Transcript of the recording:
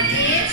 Aê!